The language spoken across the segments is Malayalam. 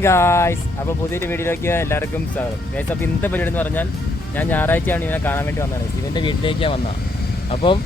ഗായ്സ് അപ്പോൾ പുതിയൊരു വീഡിയോയിലേക്ക് എല്ലാവർക്കും സ്വാഗതം. ഗൈസ് അപ്പോൾ ഇന്നത്തെ പരിപാടി എന്ന് പറഞ്ഞാൽ ഞാൻ ഞായറാഴ്ചയാണ് ഇവനെ കാണാൻ വേണ്ടി വന്നത്. ഇവന്റെ വീട്ടിലേക്കാണ് വന്ന. അപ്പം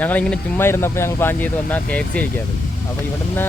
ഞങ്ങളിങ്ങനെ ചുമ്മാ ഇരുന്നപ്പോൾ ഞങ്ങൾ പ്ലാൻ ചെയ്ത് വന്ന കെ എഫ് സി കഴിക്കാറ് അപ്പോൾ ഇവിടുന്ന്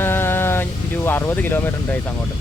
ഒരു അറുപത് കിലോമീറ്റർ ഉണ്ട് ഗൈസ് അങ്ങോട്ട്.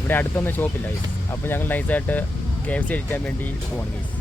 ഇവിടെ അടുത്തൊന്നും ഷോപ്പില്ല ഗൈസ് അപ്പോൾ ഞങ്ങൾ നൈസായിട്ട് കെ എഫ് സി കഴിക്കാൻ വേണ്ടി പോകണം ഗൈസ്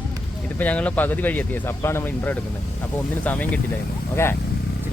ഇതിപ്പോൾ ഞങ്ങൾ പകുതി വഴി എത്തി ഗൈസ് അപ്പോഴാണ് നമ്മൾ ഇൻട്രോ എടുക്കുന്നത്. അപ്പോൾ ഒന്നിനും സമയം കിട്ടില്ലായിരുന്നു ഓക്കെ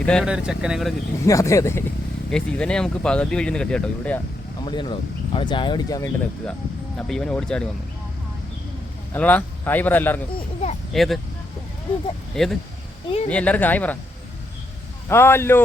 ഇവിടെ ഒരു ചെക്കനെ കൂടെ കിട്ടി. അതെ അതെ. ഗൈസ് ഇവനെ നമുക്ക് പകുതി വഴി നിന്ന് കിട്ടി കേട്ടോ ഇവിടെ നമ്മൾ ഇതിനുണ്ടോ? അവിടെ ചായ കുടിക്കാൻ വേണ്ടി നിൽക്കുക അപ്പോൾ ഇവൻ ഓടിച്ചാടി വന്നു. അല്ലടാ ഹായ് പറ എല്ലാവർക്കും. ഏത്? ഏത്? നീ എല്ലാവർക്കും ഹായ് പറ. ഹലോ.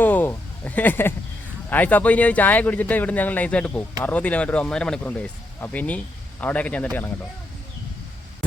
ആയിസ് അപ്പോൾ ഇനി ഒരു ചായ കുടിച്ചിട്ട് ഇവിടെ ഞങ്ങൾ നൈസായിട്ട് പോകും അറുപത് കിലോമീറ്റർ ഒന്നര മണിക്കൂറുണ്ട് കേസ് അപ്പോൾ ഇനി അവിടെയൊക്കെ ചെന്നിട്ട് കാണാം കേട്ടോ.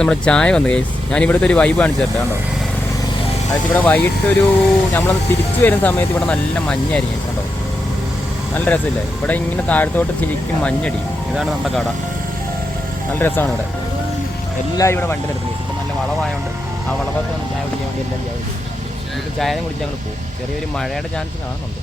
നമ്മുടെ ചായ വന്നു കേസ് ഞാൻ ഇവിടുത്തെ ഒരു വൈബ് കാണിച്ചു തരട്ടെ കണ്ടോ? അതായത് ഇവിടെ വൈകിട്ടൊരു നമ്മളൊന്ന് തിരിച്ചു വരുന്ന സമയത്ത് ഇവിടെ നല്ല മഞ്ഞായിരിക്കും കണ്ടോ? നല്ല രസമില്ലേ? ഇവിടെ ഇങ്ങനെ താഴത്തോട്ട് ശരിക്കും മഞ്ഞടി. ഇതാണ് നമ്മുടെ കട. നല്ല രസമാണ് ഇവിടെ. എല്ലാവരും ഇവിടെ വണ്ടി നിർത്തുന്നത് ഇപ്പം നല്ല വളമായതുകൊണ്ട് ആ വളവൊക്കെ ഒന്ന് ചായ കുടിക്കാൻ വേണ്ടി എല്ലാം ചായ കുടിക്കും. ഇപ്പം ചായ കുടിച്ച് ഞങ്ങൾ പോകും. ചെറിയൊരു മഴയുടെ ചാൻസ് കാണുന്നുണ്ട്.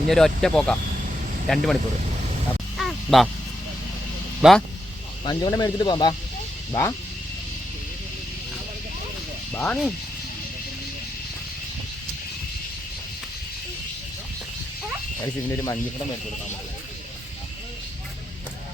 ഇനി ഒരു ഒറ്റ പോക്കാം. രണ്ട് മണിക്കൂർ. ബാ. ബാ. അഞ്ചുകൊണ്ട് മേടിച്ചിട്ട് പോകാം ബാ. ബാ. ബാ നീ. ഗൈസ് ഇതിനൊരു മഞ്ഞപ്പടം മേടിച്ചു കൊടുക്കാം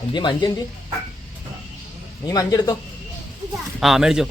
എന്തി മഞ്ച് നീ മഞ്ചെടുത്തോ ആ മേടിച്ചോ.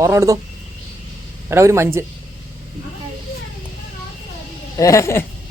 ഓർമ്മ എടുത്തോ. എടാ ഒരു മഞ്ച്.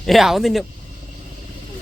ഏ അവൻ നിന്നു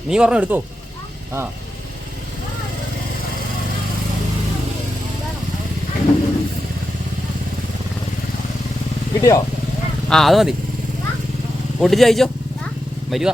നീ ഓർമ്മ എടുത്തോ. ആ. കിട്ടിയോ? ആ അത് മതി. പൊട്ടിച്ച് കഴിച്ചോ വരിക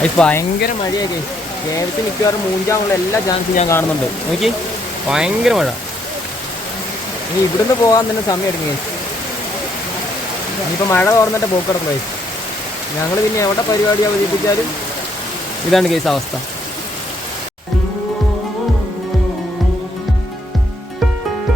അത് ഭയങ്കര മഴയൊക്കെ കേരളത്തിൽ മിക്കവാറും മൂഞ്ചാമുള്ള എല്ലാ ചാൻസും ഞാൻ കാണുന്നുണ്ട്. നോക്കി. ഭയങ്കര മഴ. ഇനി ഇവിടുന്ന് പോകാൻ തന്നെ സമയം എടുക്കും ഇനിയിപ്പോൾ മഴ തുറന്നിട്ട് പോക്കിടക്കും കേസ് ഞങ്ങൾ പിന്നെ എവിടെ പരിപാടി അവതരിപ്പിച്ചാലും ഇതാണ് കേസ് അവസ്ഥ.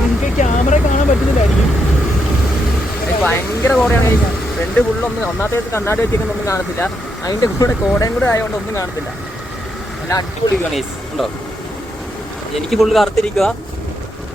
എനിക്ക് ക്യാമറ കാണാൻ പറ്റുന്നില്ലായിരിക്കും. ഭയങ്കര കോടയാണ് രണ്ട് ഫുള്ളൊന്നും ഒന്നാമത്തെ കണ്ണാടി വെച്ചിരിക്കുന്ന ഒന്നും കാണത്തില്ല. അതിന്റെ കൂടെ കോടയും കൂടെ ആയതുകൊണ്ട് ഒന്നും കാണത്തില്ല. നല്ല അടിപൊളി ഗണേശ്. ഉണ്ടോ? എനിക്ക് ഫുള്ള് കറുത്തിരിക്കുക.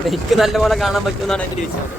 എനിക്ക് നല്ലപോലെ കാണാൻ പറ്റുമെന്നാണ് എന്റെ വിശ്വാസം.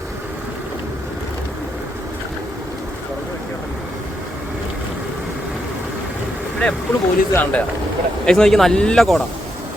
ഇവിടെ എപ്പോഴും പോലീസ് കാണണ്ടേ? നോക്കി നല്ല കോട.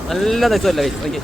നല്ല രസമല്ല നോക്കി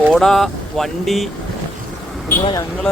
കോട വണ്ടി ഞങ്ങൾ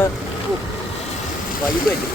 വൈബ് തന്നെ ഇവിടെ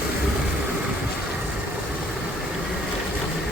മഞ്ഞ് ബ്രേക്കില്ല ഇന്ന്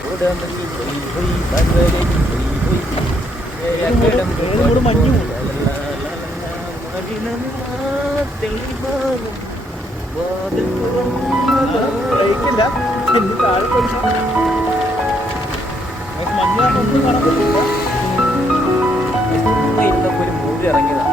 താഴെ പോയി മഞ്ഞ് കാരണം ഒന്നും കാണാൻ പറ്റില്ല ഒരു മൂവി ഇറങ്ങിയതാ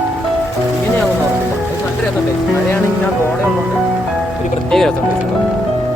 ഇങ്ങനെയാവുന്ന നല്ല രസമുണ്ട് മഴയാണെങ്കിൽ ആ കോട ഉള്ളതുകൊണ്ട് ഒരു പ്രത്യേക രസമുണ്ട്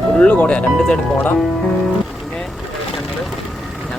ഫുള്ള് കോടയാണ് രണ്ട് സൈഡ് കോട.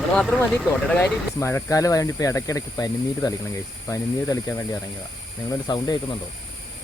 കാര്യം മഴക്കാലം ആയതുകൊണ്ട് ഇപ്പോൾ ഇടയ്ക്കിടയ്ക്ക് പനിനീര് തളിക്കണം കഴിച്ച് പനിനീര് തളിക്കാൻ വേണ്ടി ഇറങ്ങിയതാ. നിങ്ങളൊരു സൗണ്ട് കേൾക്കുന്നുണ്ടോ?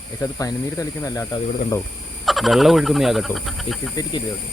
പക്ഷെ അത് പനിനീര് തളിക്കുന്നല്ല കേട്ടോ അത് ഇവിടെ കണ്ടോ? വെള്ളം ഒഴുക്കുന്നതാ കേട്ടോ. തെറ്റിദ്ധരിക്കരുത് കേട്ടോ.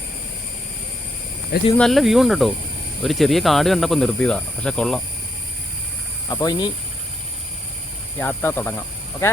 പക്ഷേ ഇത് നല്ല വ്യൂ ഉണ്ട് കേട്ടോ. ഒരു ചെറിയ കാട് കണ്ടപ്പോൾ നിർത്തിയതാ പക്ഷെ കൊള്ളാം. അപ്പോൾ ഇനി യാത്ര തുടങ്ങാം. ഓക്കെ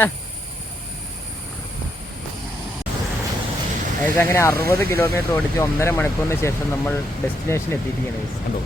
അതായത് അങ്ങനെ അറുപത് കിലോമീറ്റർ ഓടിച്ച് ഒന്നര മണിക്കൂറിന് ശേഷം നമ്മൾ ഡെസ്റ്റിനേഷൻ എത്തിയിരിക്കുകയാണ് കണ്ടോ?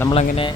നമ്മളങ്ങനെ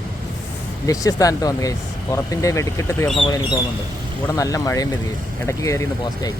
ലക്ഷ്യസ്ഥാനത്ത് വന്നു ഗൈസ് പുറത്തിന്റെ വെടിക്കെട്ട് തീർന്ന പോലെ എനിക്ക് തോന്നുന്നുണ്ട്. ഇവിടെ നല്ല മഴയും പെയ്തു ഇടയ്ക്ക് കയറി ഇന്ന് പോസ്റ്റായി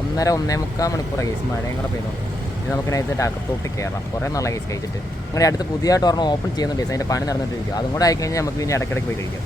ഒന്നര ഒന്നേ മുക്കാൽ മണിക്കൂറാണ് കേസ് മഴയും കൂടെ പെയ്തു ഇനി നമുക്ക് നൈസായിട്ട് അകത്തോട്ട് കയറാം കുറേ നാളെ കേസ് കഴിച്ചിട്ട്. അങ്ങനെ അടുത്ത് പുതിയതായിട്ട് ഒരെണ്ണം ഓപ്പൺ ചെയ്യുന്നുണ്ട് കേസ് അതിന്റെ പണി നടന്നിട്ടിരിക്കും അതും കൂടെ ആയിക്കഴിഞ്ഞാൽ നമുക്ക് പിന്നെ ഇടയ്ക്കിടയ്ക്ക് പോയി കഴിക്കാം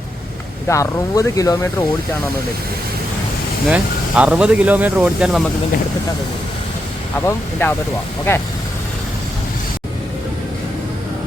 ഇത് അറുപത് കിലോമീറ്റർ ഓടിച്ചാണ് നമ്മൾ അറുപത് കിലോമീറ്റർ ഓടിച്ചാണ് നമുക്ക് ഇതിന്റെ അടുത്തെത്താൻ അപ്പം ഇതിന്റെ അകത്തോട്ട് പോവാം. ഓക്കെ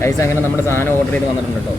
ഗൈസ് അങ്ങനെ നമ്മുടെ സാധനം ഓർഡർ ചെയ്ത് വന്നിട്ടുണ്ട് കേട്ടോ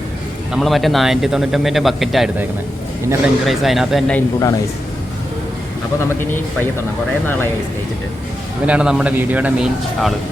നമ്മൾ മറ്റേ നാനൂറ്റി തൊണ്ണൂറ്റൊമ്പതിന്റെ ബക്കറ്റാണ് എടുത്തേക്കുന്നത് പിന്നെ ഫ്രഞ്ച് ഫ്രൈസ് അതിനകത്ത് എല്ലാം ഇൻക്ലൂഡാണ് ഗൈസ് അപ്പോൾ നമുക്കിനി പയ്യെ തരണം കുറേ നാളായി ഗൈസ് കഴിച്ചിട്ട്. ഇവനാണ് നമ്മുടെ വീഡിയോയുടെ മെയിൻ ആൾ.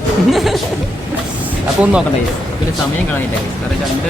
അപ്പോൾ ഒന്ന് നോക്കണ്ട ഗൈസ് ഇതിൽ സമയം കളയില്ല ഗൈസ് കാരണം രണ്ട്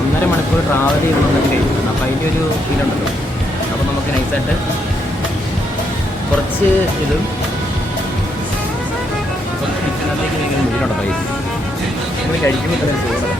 ഒന്നര മണിക്കൂർ ട്രാവൽ ചെയ്ത് വന്നിട്ട് കഴിച്ചിട്ടുണ്ട് അപ്പോൾ അതിന്റെ ഒരു ഫീലുണ്ടല്ലോ അപ്പോൾ നമുക്ക് നൈസായിട്ട് കുറച്ച് ഇതും ഭയങ്കര മുന്നിലുണ്ടോ ഗൈസ് നമ്മൾ കഴിക്കുമ്പോൾ തന്നെ സുഖം.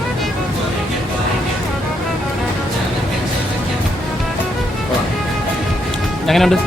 എങ്ങനെയുണ്ട്?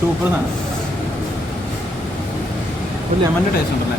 സൂപ്പർ സാധനം ഒരു ലെമന്റെ ടേസ്റ്റ് ഉണ്ടല്ലേ?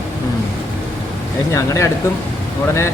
ഏകദേശം ഞങ്ങളുടെ അടുത്തും ഉടനെ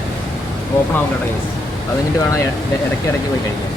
ഓപ്പൺ ആവും കേട്ടോ കേസ് അത് കഴിഞ്ഞിട്ട് വേണം ഇടയ്ക്ക് ഇടയ്ക്ക് പോയി കഴിക്കാൻ.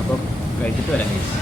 അപ്പം കഴിച്ചിട്ട് വരാം കേസ്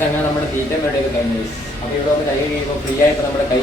ഗൈസ് അങ്ങനെ നമ്മുടെ തീറ്റ മേടിയൊക്കെ കഴിഞ്ഞു. ഗൈസ് അപ്പോൾ ഇവിടെ വന്ന് കൈ കഴിയുമ്പോൾ ഫ്രീ ആയിട്ട് നമ്മുടെ കൈ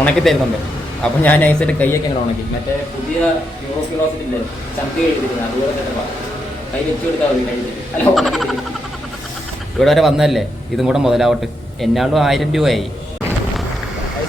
ഉണക്കി തരുന്നുണ്ട് അപ്പോൾ ഞാൻ നൈസായിട്ട് കൈയൊക്കെ അങ്ങനെ ഉണക്കി. മറ്റേ പുതിയ യൂറോസ് ചന്തി കഴിച്ചിരിക്കുന്നത്. അതുപോലെ തന്നെ കൈ വെച്ച് കൊടുത്താൽ മതി കൈ അല്ല ഉണക്കി തരും. ഇവിടെ വരെ വന്നല്ലേ ഇതും കൂടെ മുതലാവട്ടെ. എന്നാളും ആയിരം രൂപയായി.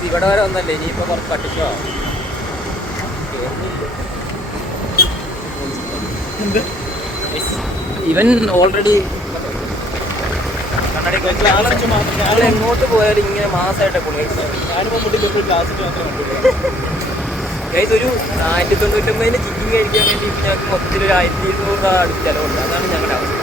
ഇവിടെ വരെ വന്നല്ലേ ഇനിയിപ്പോൾ കുറച്ച് പട്ടിച്ചോ ഇവൻ ഓൾറെഡി ഞങ്ങൾ എങ്ങോട്ട് പോയാലും ഇങ്ങനെ മാസമായിട്ട് ഗൈസ് ഒരു ആയിരത്തി തൊണ്ണൂറ്റൊമ്പതിന് ചിക്കൻ കഴിക്കാൻ വേണ്ടി ഞങ്ങൾക്ക് മൊത്തത്തിൽ ഒരു ആയിരത്തി ഇരുന്നൂറ് അടുത്ത് ചിലവുണ്ട്. അതാണ് ഞങ്ങളുടെ അവസ്ഥ.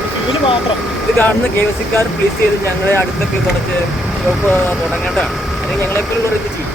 ഇത് കാണുന്ന കെ എസ് സിക്കാർ പ്ലീസ് ചെയ്ത് ഞങ്ങളെ അടുത്തൊക്കെ കുറച്ച് ഷോപ്പ് തുടങ്ങേണ്ടതാണ്. അല്ലെങ്കിൽ ഞങ്ങളെപ്പോഴുള്ള ഇത് ചെയ്യും.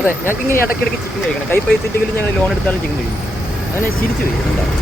അതെ ഞങ്ങൾക്ക് ഇങ്ങനെ ഇടയ്ക്കിടയ്ക്ക് ചിക്കൻ കഴിക്കണം. കൈ പൈസ ഇല്ലെങ്കിലും ഞങ്ങൾ ലോൺ എടുത്താലും ചിക്കൻ കഴിക്കും. അങ്ങനെ ശരിച്ചു വരുന്നുണ്ടാവും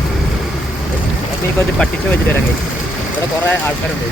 അപ്പോൾ ഈ കുറച്ച് പട്ടിച്ച വെച്ചിട്ട് വരാൻ കഴിയും ഇവിടെ കുറേ ആൾക്കാരുണ്ട്.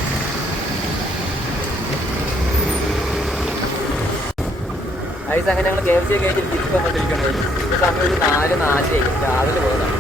ഐസ് അങ്ങനെ ഞങ്ങൾ കെ എഫ് സി കഴിഞ്ഞ് തിരിച്ചു വന്നിരിക്കുന്നത് ഈ സമയം ഒരു നാല് നാലരയായി രാവിലെ പോകുന്നതാണ്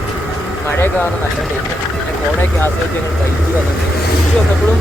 മഴയൊക്കെ വന്ന് നല്ലോണം ഞാൻ കോടയൊക്കെ ആസ്വദിച്ച് ഞങ്ങൾ കഴിച്ചു വന്നിട്ടുണ്ട്. തിരിച്ചു വന്നപ്പോഴും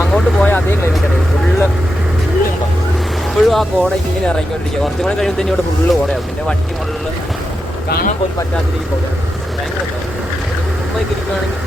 അങ്ങോട്ട് പോയ അതേ ക്ലൈമറ്റ് ആണ്. ഫുള്ള് ഫുള്ള് ഉണ്ടാവും ഇപ്പോഴും ആ കോട ഇങ്ങനെ ഇറങ്ങിക്കൊണ്ടിരിക്കുക. കുറച്ചും കൂടെ കഴിയുമ്പോൾ തന്നെ ഇവിടെ ഫുള്ള് കോടയാവും. പിന്നെ വണ്ടി മുകളിൽ കാണാൻ പോലും പറ്റാത്ത രീതിയിൽ കോടയാണ്. ഭയങ്കര രസമാണ് ഇരിക്കുകയാണെങ്കിൽ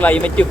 ക്ലൈമറ്റും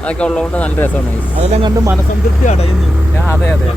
അതൊക്കെ ഉള്ളതുകൊണ്ട് നല്ല രസമാണ്. അതെല്ലാം കണ്ട് മനസംതൃപ്തി അടയുന്നു. അതെ അതെ.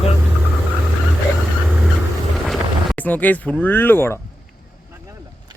നോക്കി ഫുള്ള് കോട.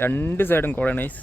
രണ്ട് സൈഡും കോടയാണ് നൈസ്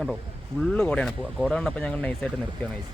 കണ്ടോ? ഫുള്ള് കോടയാണ്. കോട കണ്ടപ്പോൾ ഞങ്ങൾ നൈസായിട്ട് നിർത്തിയാണ് നൈസ്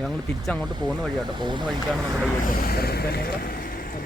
ഞങ്ങൾ തിരിച്ചങ്ങോട്ട് പോകുന്ന വഴിയാട്ടോ. പോകുന്ന വഴിക്കാണ് നമ്മുടെ ഈ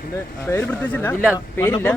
ഇല്ല പേരില്ല.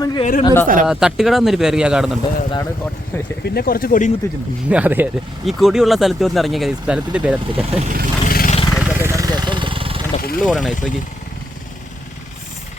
തട്ടുകട എന്നൊരു പേര് ഞാൻ കാണുന്നുണ്ട്. അതാണ് പിന്നെ കുറച്ച് കൊടിയും കുത്തിച്ചിട്ടുണ്ട് അതെ അതെ. ഈ കൊടിയുള്ള സ്ഥലത്ത് വന്ന് ഇറങ്ങിയ ഈ സ്ഥലത്തിന്റെ പേര് രസമുണ്ട് ഫുള്ള് കോടാണ് ഐസോക്ക്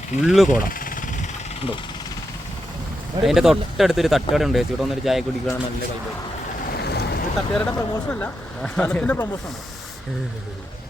ഫുള്ള് കോടാം. ഉണ്ടോ അതിന്റെ തൊട്ടടുത്തൊരു തട്ടുകട ഉണ്ട് ഇവിടെ ഒന്നൊരു ചായ കുടിക്കണം നല്ല കൈ തട്ടുകാരുടെ പ്രൊമോഷൻ അല്ല പ്രൊമോഷൻ ആണ്.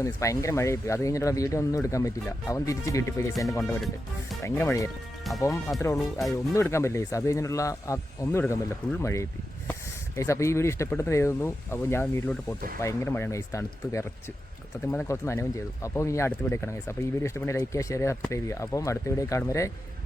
തിരിച്ചു വന്നു ഭയങ്കര മഴയായി പോയി. അത് കഴിഞ്ഞിട്ടുള്ള വീഡിയോ ഒന്നും എടുക്കാൻ പറ്റില്ല. അവൻ തിരിച്ച് വീട്ടിൽ പോയി എന്നെ കൊണ്ടുപോയിട്ടുണ്ട് ഭയങ്കര മഴയായിരുന്നു. അപ്പം അത്രേ ഉള്ളൂ. ഒന്നും എടുക്കാൻ പറ്റില്ല ഗൈസ്. അത് കഴിഞ്ഞിട്ടുള്ള ആ ഒന്നും എടുക്കാൻ പറ്റില്ല. ഫുൾ മഴയായി പോയി. ഗൈസ് അപ്പോൾ ഈ വീഡിയോ ഇഷ്ടപ്പെട്ടെന്ന് കരുതുന്നു. അപ്പോൾ ഞാൻ വീട്ടിലോട്ട് പോട്ടു. ഭയങ്കര മഴയാണ് ഗൈസ്. തണുത്ത് വിറച്ച്. സത്യം പറഞ്ഞാൽ കുറച്ച് നനവും ചെയ്തു. അപ്പോൾ ഇനി അടുത്ത വീഡിയോ കാണാം ഗൈസ്. അപ്പോൾ ഈ വീഡിയോ ഇഷ്ടപ്പെട്ടെങ്കിൽ ലൈക്ക് ചെയ്യുക ഷെയർ ചെയ്യുക സബ്സ്ക്രൈബ് ചെയ്യുക. അപ്പം അടുത്ത വീഡിയോ കാണുമ്പോൾ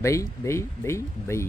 ബൈ ബൈ ബൈ ബൈ.